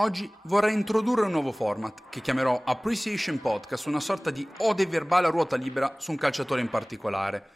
Oggi vorrei introdurre un nuovo format che chiamerò Appreciation Podcast, una sorta di ode verbale a ruota libera su un calciatore in particolare.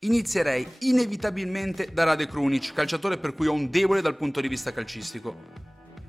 Inizierei inevitabilmente da Rade Krunic, calciatore per cui ho un debole dal punto di vista calcistico.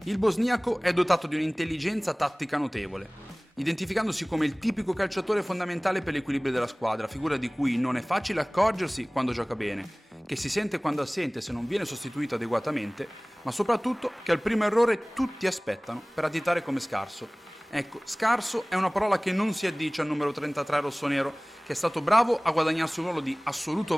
Il bosniaco è dotato di un'intelligenza tattica notevole, identificandosi come il tipico calciatore fondamentale per l'equilibrio della squadra, figura di cui non è facile accorgersi quando gioca bene, che si sente quando assente se non viene sostituito adeguatamente, ma soprattutto che al primo errore tutti aspettano per additare come scarso. Ecco, scarso è una parola che non si addice al numero 33 rossonero, che è stato bravo a guadagnarsi un ruolo di assoluto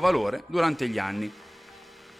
valore durante gli anni.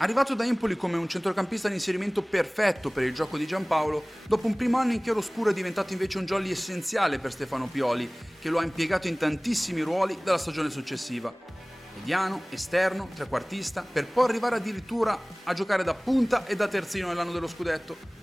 Arrivato da Empoli come un centrocampista di inserimento perfetto per il gioco di Giampaolo, dopo un primo anno in chiaroscuro è diventato invece un jolly essenziale per Stefano Pioli, che lo ha impiegato in tantissimi ruoli dalla stagione successiva mediano, esterno, trequartista, per poi arrivare addirittura a giocare da punta e da terzino nell'anno dello scudetto.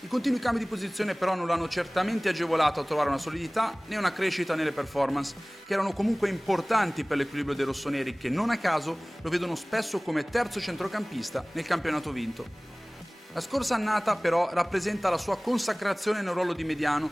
I continui cambi di posizione però non l'hanno certamente agevolato a trovare una solidità né una crescita nelle performance, che erano comunque importanti per l'equilibrio dei rossoneri che non a caso lo vedono spesso come terzo centrocampista nel campionato vinto. La scorsa annata però rappresenta la sua consacrazione nel ruolo di mediano,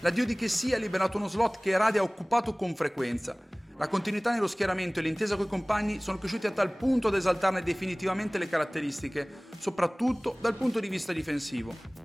l'addio di che sia ha liberato uno slot che Radi ha occupato con frequenza, la continuità nello schieramento e l'intesa coi compagni sono cresciuti a tal punto da esaltarne definitivamente le caratteristiche, soprattutto dal punto di vista difensivo.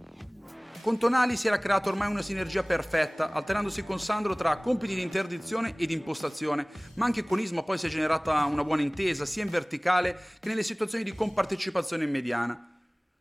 Con Tonali si era creata ormai una sinergia perfetta, alternandosi con Sandro tra compiti di interdizione e di impostazione, ma anche con Isma poi si è generata una buona intesa, sia in verticale che nelle situazioni di compartecipazione mediana.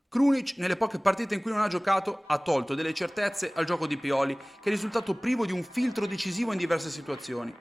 Krunic, nelle poche partite in cui non ha giocato, ha tolto delle certezze al gioco di Pioli, che è risultato privo di un filtro decisivo in diverse situazioni.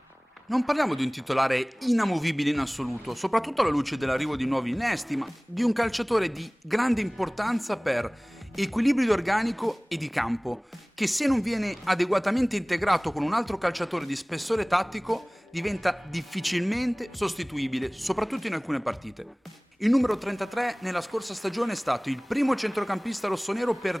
Non parliamo di un titolare inamovibile in assoluto, soprattutto alla luce dell'arrivo di nuovi innesti, ma di un calciatore di grande importanza per equilibrio organico e di campo, che se non viene adeguatamente integrato con un altro calciatore di spessore tattico diventa difficilmente sostituibile, soprattutto in alcune partite. Il numero 33 nella scorsa stagione è stato il primo centrocampista rossonero per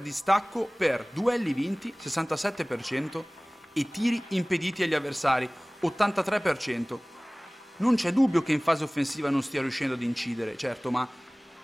distacco per duelli vinti, 67%, e tiri impediti agli avversari, 83%. Non c'è dubbio che in fase offensiva non stia riuscendo ad incidere, certo, ma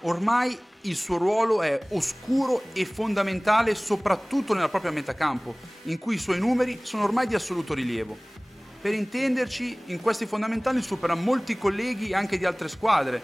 ormai il suo ruolo è oscuro e fondamentale soprattutto nella propria metacampo, in cui i suoi numeri sono ormai di assoluto rilievo. Per intenderci, in questi fondamentali supera molti colleghi anche di altre squadre,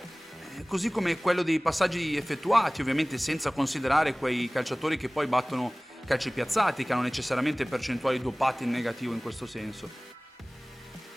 eh, così come quello dei passaggi effettuati, ovviamente senza considerare quei calciatori che poi battono calci piazzati, che hanno necessariamente percentuali dopate in negativo in questo senso.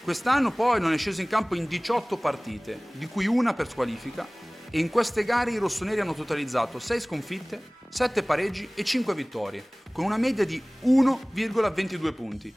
Quest'anno poi non è sceso in campo in 18 partite, di cui una per squalifica, e in queste gare i rossoneri hanno totalizzato 6 sconfitte, 7 pareggi e 5 vittorie, con una media di 1,22 punti.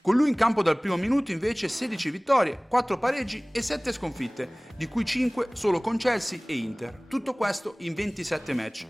Con lui in campo dal primo minuto invece 16 vittorie, 4 pareggi e 7 sconfitte, di cui 5 solo con Chelsea e Inter. Tutto questo in 27 match.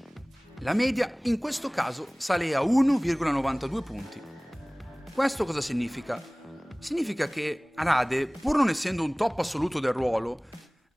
La media in questo caso sale a 1,92 punti. Questo cosa significa? Significa che Arade, pur non essendo un top assoluto del ruolo,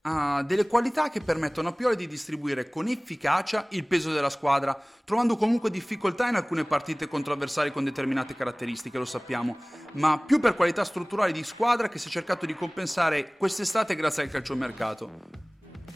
ha delle qualità che permettono a Pioli di distribuire con efficacia il peso della squadra, trovando comunque difficoltà in alcune partite contro avversari con determinate caratteristiche, lo sappiamo, ma più per qualità strutturali di squadra che si è cercato di compensare quest'estate grazie al calciomercato.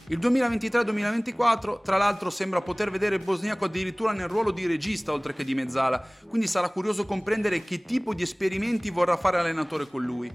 Il 2023-2024, tra l'altro, sembra poter vedere il bosniaco addirittura nel ruolo di regista oltre che di mezzala, quindi sarà curioso comprendere che tipo di esperimenti vorrà fare l'allenatore con lui.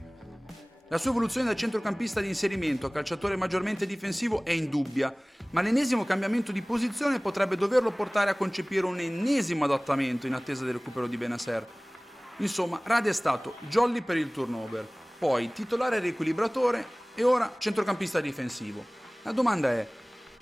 La sua evoluzione da centrocampista di inserimento a calciatore maggiormente difensivo è indubbia, ma l'ennesimo cambiamento di posizione potrebbe doverlo portare a concepire un ennesimo adattamento in attesa del recupero di Benaser. Insomma, Radi è stato jolly per il turnover, poi titolare riequilibratore e ora centrocampista difensivo. La domanda è,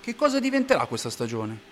che cosa diventerà questa stagione?